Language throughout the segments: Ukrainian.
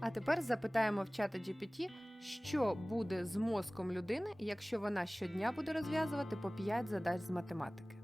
А тепер запитаємо в чата GPT, що буде з мозком людини, якщо вона щодня буде розв'язувати по 5 задач з математики.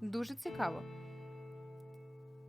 Дуже цікаво.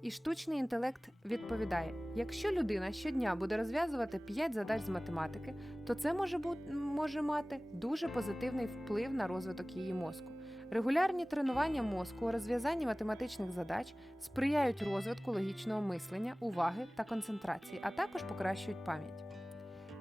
І штучний інтелект відповідає: якщо людина щодня буде розв'язувати 5 задач з математики, то це може, бути може мати дуже позитивний вплив на розвиток її мозку. Регулярні тренування мозку у розв'язанні математичних задач сприяють розвитку логічного мислення, уваги та концентрації, а також покращують пам'ять.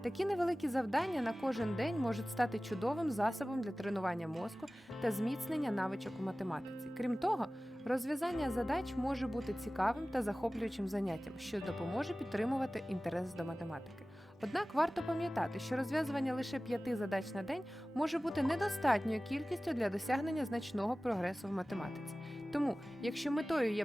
Такі невеликі завдання на кожен день можуть стати чудовим засобом для тренування мозку та зміцнення навичок у математиці. Крім того, розв'язання задач може бути цікавим та захоплюючим заняттям, що допоможе підтримувати інтерес до математики. Однак варто пам'ятати, що розв'язування лише п'яти задач на день може бути недостатньою кількістю для досягнення значного прогресу в математиці. Тому, якщо метою є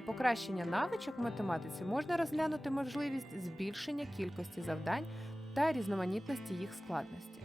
покращення навичок в математиці, можна розглянути можливість збільшення кількості завдань та різноманітності їх складності.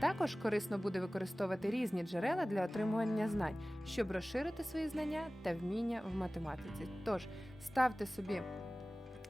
Також корисно буде використовувати різні джерела для отримування знань, щоб розширити свої знання та вміння в математиці. Тож ставте собі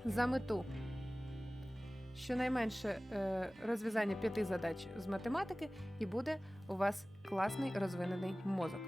за мету щонайменше е, розв'язання п'яти задач з математики, і буде у вас класний розвинений мозок.